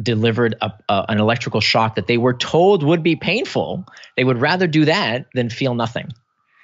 delivered a, an electrical shock that they were told would be painful, they would rather do that than feel nothing.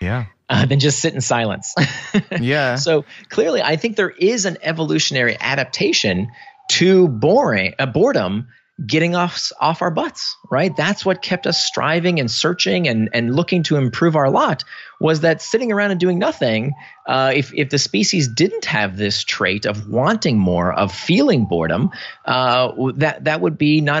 Yeah. Uh, than just sit in silence. yeah. So clearly, I think there is an evolutionary adaptation to boring, uh, boredom getting us off our butts, right? That's what kept us striving and searching and, and looking to improve our lot was that sitting around and doing nothing, uh, if, if the species didn't have this trait of wanting more, of feeling boredom, uh, that, that would be not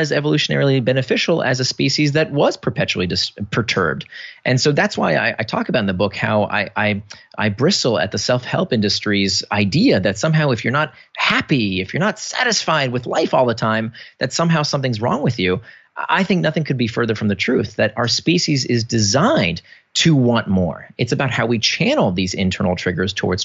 as evolutionarily beneficial as a species that was perpetually dis- perturbed. And so that's why I, I, talk about in the book how I, I, I bristle at the self help industry's idea that somehow if you're not happy, if you're not satisfied with life all the time, that somehow something's wrong with you. I think nothing could be further from the truth that our species is designed to want more. It's about how we channel these internal triggers towards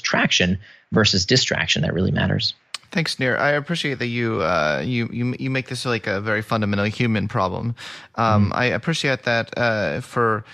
traction versus distraction that really matters. Thanks, Nir. I appreciate that you uh, you you you make this like a very fundamentally human problem. Um, mm I appreciate that uh, for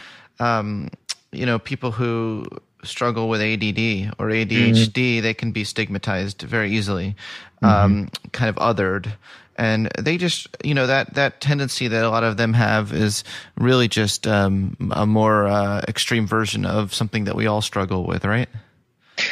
um, you know people who struggle with ADD or ADHD, mm they can be stigmatized very easily, mm-hmm. um, kind of othered and they just you know that that tendency that a lot of them have is really just um, a more uh, extreme version of something that we all struggle with right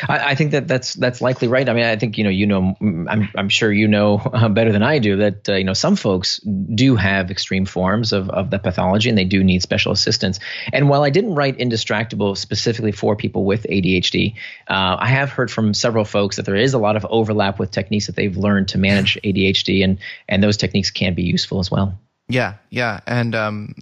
I, I, think that that's that's likely right. I mean, I think you know, you know, I'm I'm sure you know uh, better than I do that uh, you know some folks do have extreme forms of of the pathology, and they do need special assistance. And while I didn't write Indistractable specifically for people with ADHD, uh, I have heard from several folks that there is a lot of overlap with techniques that they've learned to manage ADHD, and and those techniques can be useful as well. Yeah, yeah, and um,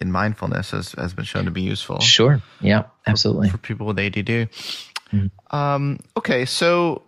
in mindfulness has has been shown to be useful. Sure. Yeah, absolutely. For, for people with ADD. Mm-hmm. Um, okay, so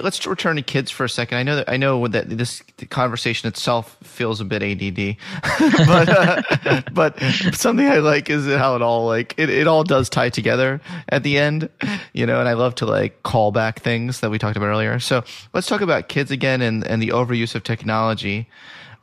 let's return to kids for a second. I know that I know that this conversation itself feels a bit ADD, but uh, but something I like is how it all like it, it all does tie together at the end, you know. And I love to like call back things that we talked about earlier. So let's talk about kids again and and the overuse of technology.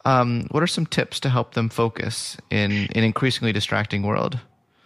Um, what are some tips to help them focus in an increasingly distracting world?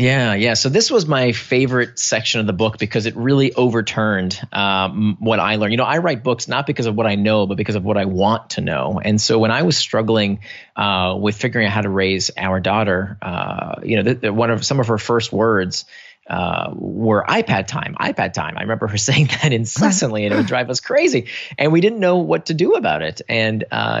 Yeah, yeah. So this was my favorite section of the book because it really overturned um, what I learned. You know, I write books not because of what I know, but because of what I want to know. And so when I was struggling uh, with figuring out how to raise our daughter, uh, you know, the, the, one of some of her first words uh, were iPad time, iPad time. I remember her saying that incessantly, and it would drive us crazy. And we didn't know what to do about it. And uh,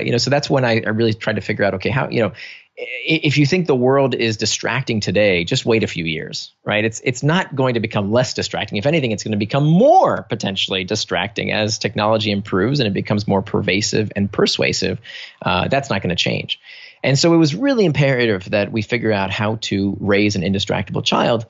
you know, so that's when I, I really tried to figure out, okay, how you know, if you think the world is distracting today, just wait a few years, right? It's it's not going to become less distracting. If anything, it's going to become more potentially distracting as technology improves and it becomes more pervasive and persuasive. Uh, that's not going to change. And so it was really imperative that we figure out how to raise an indistractable child.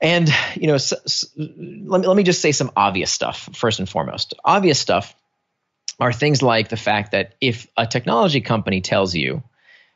And you know, so, so, let me let me just say some obvious stuff first and foremost. Obvious stuff are things like the fact that if a technology company tells you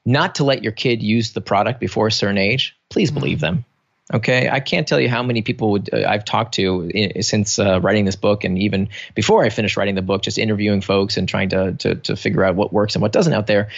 not to let your kid use the product before a certain age, please believe mm-hmm. them. Okay, I can't tell you how many people would, uh, I've talked to in, since uh, writing this book, and even before I finished writing the book, just interviewing folks and trying to to, to figure out what works and what doesn't out there.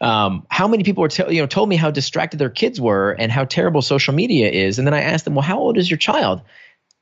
Um, how many people were te- you know told me how distracted their kids were and how terrible social media is, and then I asked them, well, how old is your child?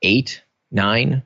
Eight, nine,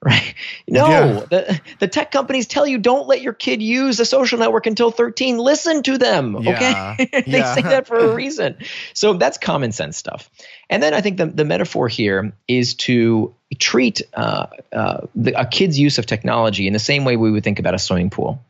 right? No, yeah. the, the tech companies tell you don't let your kid use a social network until 13. Listen to them, yeah. okay? they yeah. say that for a reason. So that's common sense stuff. And then I think the, the metaphor here is to treat uh, uh, the, a kid's use of technology in the same way we would think about a swimming pool.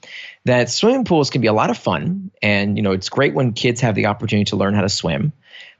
That swimming pools can be a lot of fun, and you know it's great when kids have the opportunity to learn how to swim,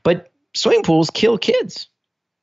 but swimming pools kill kids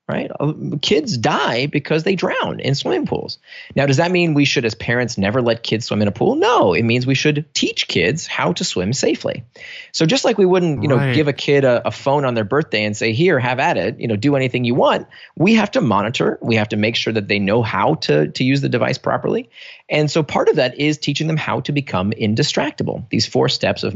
right? Uh, kids die because they drown in swimming pools. Now, does that mean we should, as parents, never let kids swim in a pool? No, it means we should teach kids how to swim safely. So just like we wouldn't, you know, right. give a kid a, a, phone on their birthday and say, "Here, have at it," you know, do anything you want. We have to monitor. We have to make sure that they know how to to use the device properly. And so part of that is teaching them how to become indistractable. These four steps of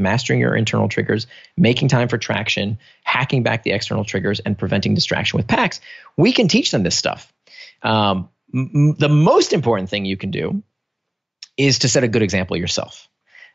mastering your internal triggers, making time for traction, hacking back the external triggers, and preventing distraction with pacts. We can teach them this stuff. Um, m- the most important thing you can do is to set a good example yourself.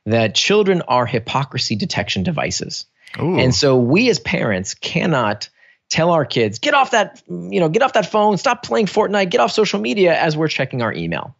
That children are hypocrisy detection devices. Ooh. And so we as parents cannot tell our kids, get off that, you know, get off that phone, stop playing Fortnite, get off social media as we're checking our email.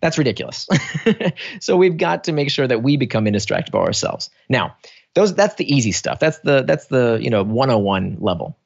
That's ridiculous. so we've got to make sure that we become indistractable ourselves. Now, those that's the easy stuff. That's the that's the, you know, 101 level.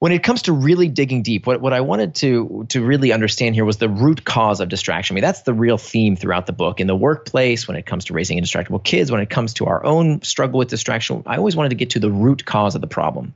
When it comes to really digging deep, what, what I wanted to to really understand here was the root cause of distraction. I mean, that's the real theme throughout the book. In the workplace, when it comes to raising indistractable kids, when it comes to our own struggle with distraction, I always wanted to get to the root cause of the problem.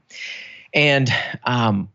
And um,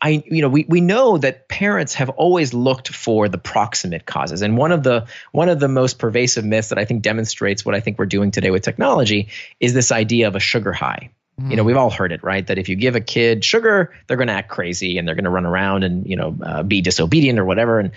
I, you know, we, we know that parents have always looked for the proximate causes. And one of the one of the most pervasive myths that I think demonstrates what I think we're doing today with technology is this idea of a sugar high. Mm. You know, we've all heard it, right? That if you give a kid sugar, they're going to act crazy and they're going to run around and you know uh, be disobedient or whatever. And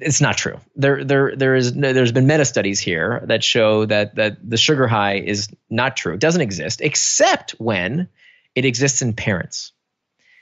it's not true. There, there, there is there's been meta studies here that show that that the sugar high is not true. It doesn't exist except when it exists in parents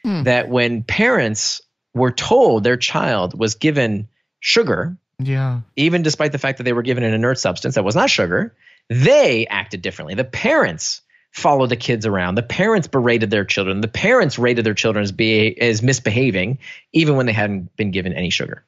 hmm. that when parents were told their child was given sugar, yeah, even despite the fact that they were given an inert substance that was not sugar, they acted differently. The parents followed the kids around. The parents berated their children. The parents rated their children as be as misbehaving, even when they hadn't been given any sugar.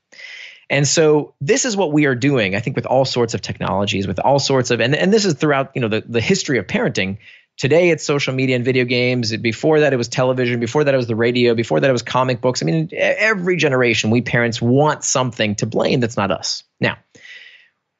And so this is what we are doing, I think, with all sorts of technologies, with all sorts of, and, and this is throughout, you know, the, the history of parenting. Today it's social media and video games. Before that it was television. Before that it was the radio. Before that it was comic books. I mean, every generation we parents want something to blame that's not us. Now,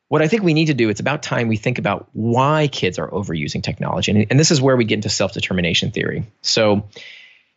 what I think we need to do, it's about time we think about why kids are overusing technology. And, and this is where we get into self determination theory. So,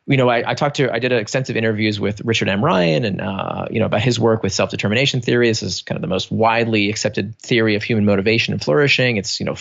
you know, I, I, talked to, I did extensive interviews with Richard M. Ryan and, uh, you know, about his work with self determination theory. This is kind of the most widely accepted theory of human motivation and flourishing. It's, you know,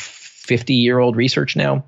50 year old research now.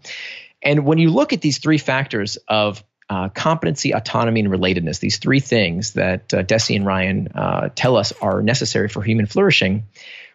And when you look at these three factors of uh, competency, autonomy, and relatedness, these three things that uh, Deci and Ryan uh, tell us are necessary for human flourishing,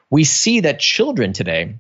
we see that children today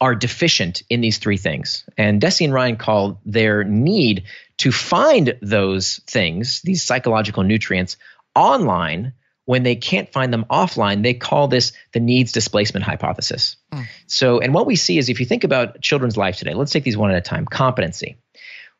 are deficient in these three things. And Deci and Ryan call their need to find those things, these psychological nutrients, online when they can't find them offline, they call this the needs displacement hypothesis. Mm. So, and what we see is if you think about children's life today, let's take these one at a time. Competency.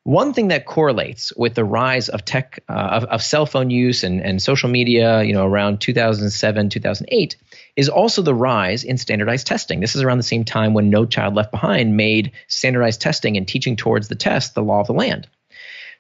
One thing that correlates with the rise of tech, uh, of, of cell phone use and, and social media, you know, around 2007, 2008, is also the rise in standardized testing. This is around the same time when No Child Left Behind made standardized testing and teaching towards the test the law of the land.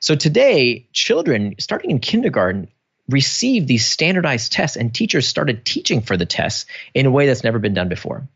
So today, children starting in kindergarten received these standardized tests and teachers started teaching for the tests in a way that's never been done before.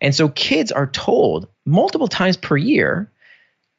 And so kids are told multiple times per year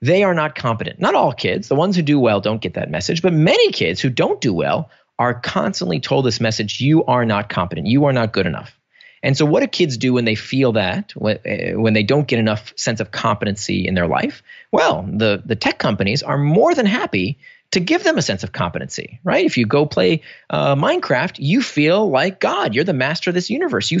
they are not competent. Not all kids, the ones who do well don't get that message, but many kids who don't do well are constantly told this message you are not competent, you are not good enough. And so, what do kids do when they feel that, when, eh, when they don't get enough sense of competency in their life? Well, the, the tech companies are more than happy to give them a sense of competency, right? If you go play uh, Minecraft, you feel like God. You're the master of this universe. You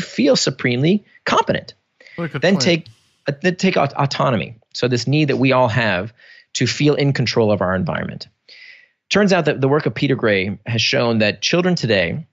feel supremely competent. Then point. take uh, then take aut- autonomy. So this need that we all have to feel in control of our environment. Turns out that the work of Peter Gray has shown that children today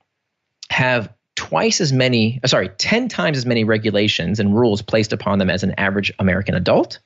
have twice as many, uh, sorry, 10 times as many regulations and rules placed upon them as an average American adult,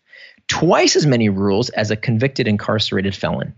twice as many rules as a convicted incarcerated felon.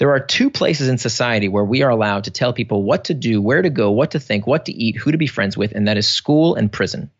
There are two places in society where we are allowed to tell people what to do, where to go, what to think, what to eat, who to be friends with, and that is school and prison.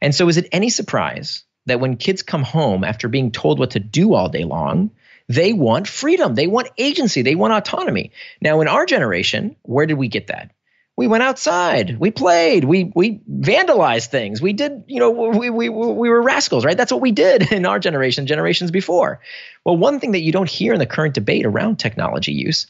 And so, is it any surprise that when kids come home after being told what to do all day long, they want freedom, they want agency, they want autonomy? Now, in our generation, where did we get that? We went outside we played we we vandalized things. We did you know we, we we were rascals right? That's what we did in our generation generations before. Well one thing that you don't hear in the current debate around technology use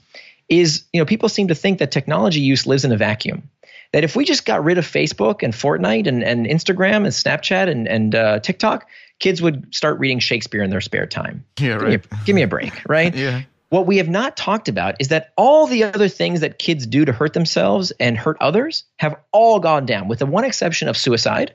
is you know people seem to think that technology use lives in a vacuum. That if we just got rid of facebook and fortnite and, and instagram and snapchat and, and uh, tiktok kids would start reading shakespeare in their spare time. Yeah right give me a, give me a break right? Yeah what we have not talked about is that all the other things that kids do to hurt themselves and hurt others have all gone down, with the one exception of suicide.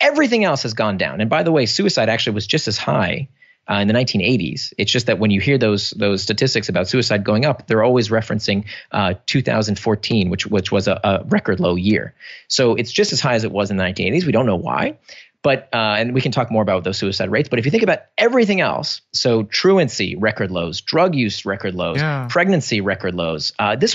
Everything else has gone down. And by the way, suicide actually was just as high uh, in the 1980s. It's just that when you hear those those statistics about suicide going up, they're always referencing uh, 2014, which which was a, a, record low year. So it's just as high as it was in the 1980s. We don't know why, but uh, and we can talk more about those suicide rates. But if you think about everything else, so truancy record lows, drug use record lows, yeah. pregnancy record lows. Uh, this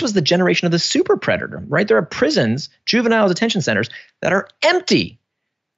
was the generation of the super predator, right? There are prisons, juvenile detention centers that are empty.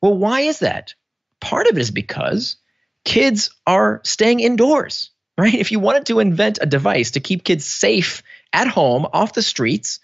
Well, why is that? Part of it is because kids are staying indoors, right? If you wanted to invent a device to keep kids safe at home, off the streets,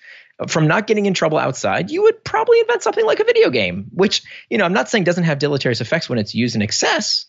from not getting in trouble outside, you would probably invent something like a video game, which, you know, I'm not saying doesn't have deleterious effects when it's used in excess.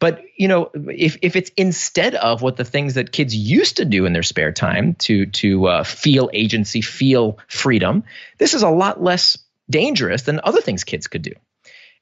But you know, if if it's instead of what the things that kids used to do in their spare time to to uh, feel agency, feel freedom, this is a lot less dangerous than other things kids could do.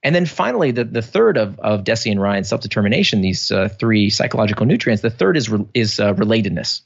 And then finally, the, the third of, of Deci and Ryan's self determination, these uh, three psychological nutrients, the third is, re- is uh, relatedness.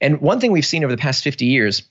And one thing we've seen over the past 50 years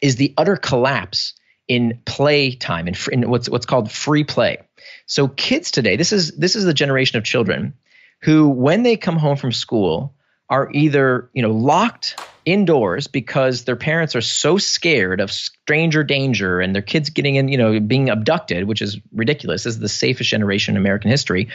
is the utter collapse in play time and in, in what's what's called free play. So kids today, this is this is the generation of children who, when they come home from school, are either you know locked indoors because their parents are so scared of stranger danger and their kids getting in you know being abducted, which is ridiculous. This is the safest generation in American history,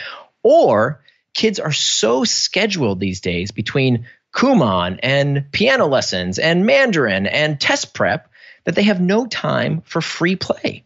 or kids are so scheduled these days between Kumon and piano lessons and Mandarin and test prep that they have no time for free play.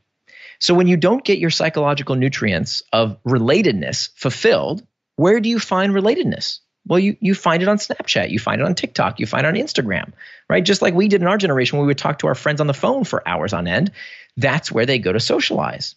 So when you don't get your psychological nutrients of relatedness fulfilled, where do you find relatedness? Well, you, you find it on Snapchat, you find it on TikTok, you find it on Instagram, right? Just like we did in our generation when we would talk to our friends on the phone for hours on end. That's where they go to socialize.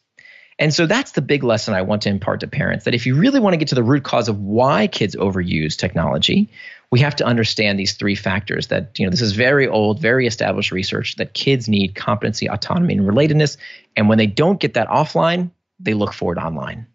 And so that's the big lesson I want to impart to parents that if you really want to get to the root cause of why kids overuse technology, we have to understand these three factors that, you know, this is very old, very established research that kids need competency, autonomy, and relatedness. And when they don't get that offline, they look for it online.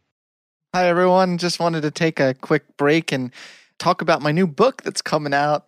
Hi, everyone. Just wanted to take a quick break and talk about my new book that's coming out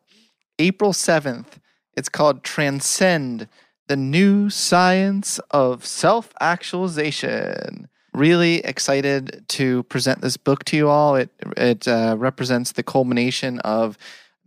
April 7th. It's called Transcend The New Science of Self Actualization really excited to present this book to you all. It it uh, represents the culmination of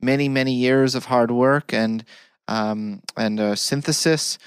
many many years of hard work and um, and uh, synthesis.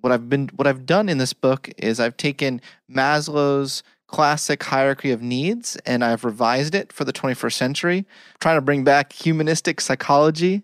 What I've been what I've done in this book is I've taken Maslow's classic hierarchy of needs and I've revised it for the 21st century, trying to bring back humanistic psychology.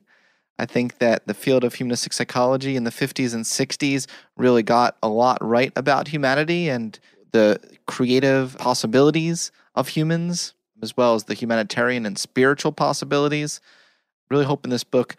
I think that the field of humanistic psychology in the 50s and 60s really got a lot right about humanity and the creative possibilities of humans, as well as the humanitarian and spiritual possibilities. Really hope in this book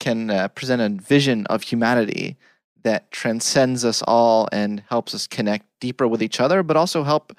can uh, present a vision of humanity that transcends us all and helps us connect deeper with each other, but also help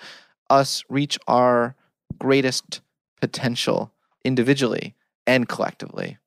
us reach our greatest potential individually and collectively.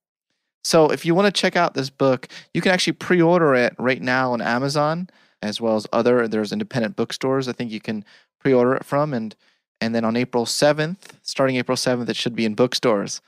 So, if you want to check out this book, you can actually pre order it right now on Amazon as well as other. There's independent bookstores I think you can pre order it from. And, and then on April 7th, starting April 7th, it should be in bookstores.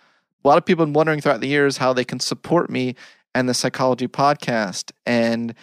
A lot of people have been wondering throughout the years how they can support me and the Psychology Podcast. And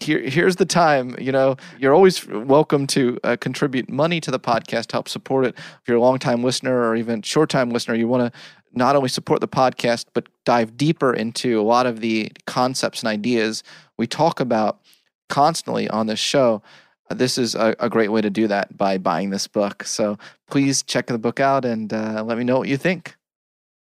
here, here's the time. You know, you're always welcome to uh, contribute money to the podcast help support it. If you're a long time listener or even short time listener, you want to not only support the podcast, but dive deeper into a lot of the concepts and ideas we talk about constantly on this show. Uh, this is a, a, great way to do that by buying this book. So please check the book out and uh, let me know what you think.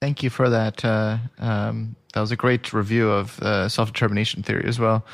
Thank you for that. Uh, um, that was a great review of uh, self determination theory as well.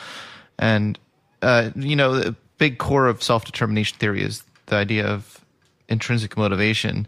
And, uh, you know, the big core of self determination theory is the idea of intrinsic motivation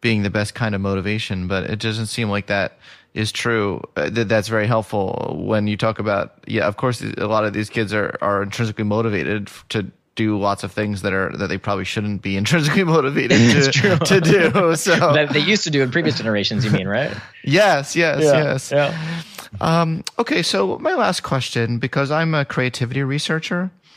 being the best kind of motivation, but it doesn't seem like that is true. Uh, that that's very helpful when you talk about. Yeah, of course, a lot of these kids are are intrinsically motivated to do lots of things that are that they probably shouldn't be intrinsically motivated to, to do. So that they used to do in previous generations. You mean right? yes, yes, yeah, yes. Yeah. Um, okay, so my last question, because I'm a creativity researcher,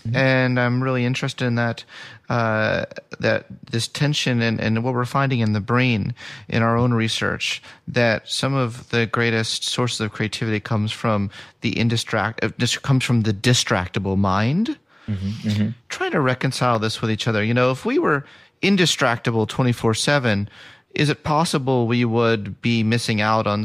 mm-hmm. and I'm really interested in that uh, that this tension and, and what we're finding in the brain in our own research that some of the greatest sources of creativity comes from the indistract uh, comes from the distractible mind. Mm-hmm, mm-hmm. Trying to reconcile this with each other. You know, if we were indistractable 24 7, is it possible we would be missing out on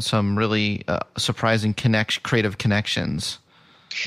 some really uh, surprising connect creative connections?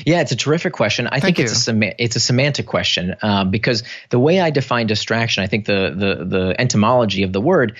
Yeah, it's a terrific question. I Thank think it's a it's a semantic question uh, because the way I define distraction, I think the the the etymology of the word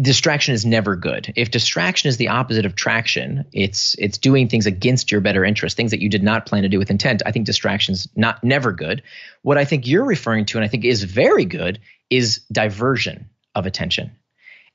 distraction is never good. If distraction is the opposite of traction, it's it's doing things against your better interest, things that you did not plan to do with intent. I think distraction's not never good. What I think you're referring to, and I think is very good, is diversion of attention.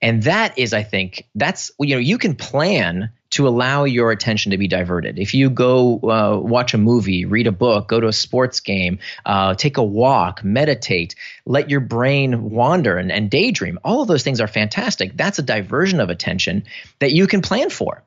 And that is, I think, that's you know, you can plan to allow your attention to be diverted. If you go uh, watch a movie, read a book, go to a sports game, uh, take a walk, meditate, let your brain wander and, and daydream, all of those things are fantastic. That's a diversion of attention that you can plan for.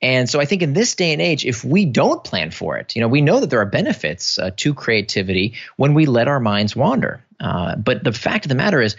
And so I think in this day and age, if we don't plan for it, you know, we know that there are benefits uh, to creativity when we let our minds wander. Uh, but the fact of the matter is,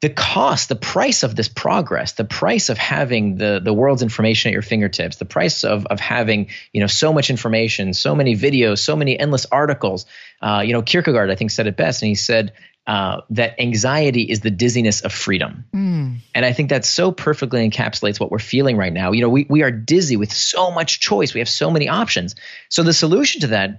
the cost, the price of this progress, the price of having the, the world's information at your fingertips, the price of, of having you know so much information, so many videos, so many endless articles. Uh, you know, Kierkegaard I think said it best, and he said uh, that anxiety is the dizziness of freedom. Mm. And I think that so perfectly encapsulates what we're feeling right now. You know, we, we are dizzy with so much choice. We have so many options. So the solution to that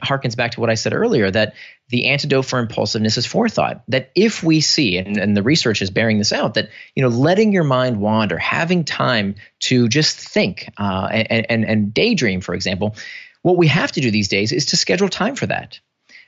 harkens back to what I said earlier that the antidote for impulsiveness is forethought. That if we see, and, and the research is bearing this out, that, you know, letting your mind wander, having time to just think uh, and, and, and daydream, for example, what we have to do these days is to schedule time for that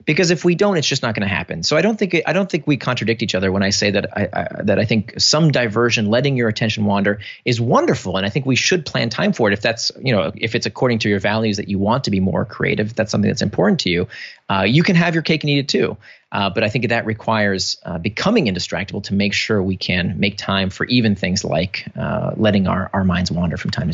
because if we don't, it's just not going to happen. So I don't think I don't think we contradict each other when I say that I, I, that I think some diversion, letting your attention wander, is wonderful, and I think we should plan time for it. If that's you know if it's according to your values that you want to be more creative, that's something that's important to you, uh, you can have your cake and eat it too. Uh, but I think that requires uh, becoming indistractable to make sure we can make time for even things like uh, letting our, our minds wander from time to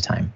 time.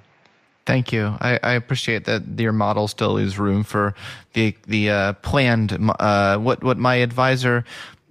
Thank you. I, I, appreciate that your model still leaves room for the the uh, planned. Uh, what what my advisor,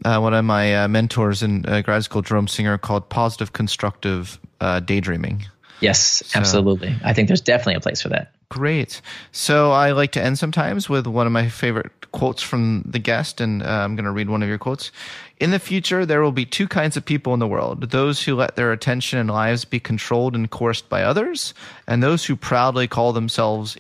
uh, one of my uh, mentors in uh, grad school, Jerome Singer, called positive constructive uh, daydreaming. Yes, so, absolutely. I think there's definitely a place for that. Great. So I like to end sometimes with one of my favorite quotes from the guest, and I'm going to read one of your quotes. In the future, there will be two kinds of people in the world those who let their attention and lives be controlled and coerced by others, and those who proudly call themselves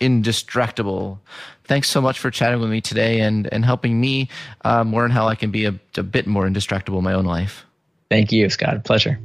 indistractable. Thanks so much for chatting with me today and, and helping me um, learn how I can be a, a bit more indistractable in my own life. Thank you, Scott. Pleasure.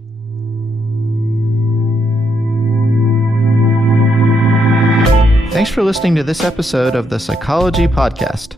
Thanks for listening to this episode of the Psychology Podcast.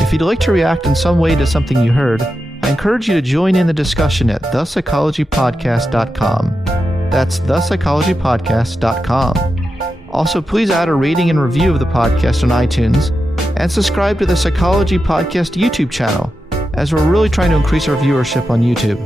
If you'd like to react in some way to something you heard, I encourage you to join in the discussion at thepsychologypodcast.com. That's thepsychologypodcast.com. Also, please add a rating and review of the podcast on iTunes and subscribe to the Psychology Podcast YouTube channel, as we're really trying to increase our viewership on YouTube.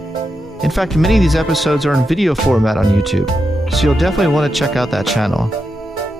In fact, many of these episodes are in video format on YouTube, so you'll definitely want to check out that channel.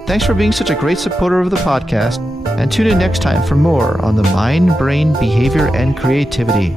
Thanks for being such a great supporter of the podcast, and tune in next time for more on the mind, brain, behavior, and creativity.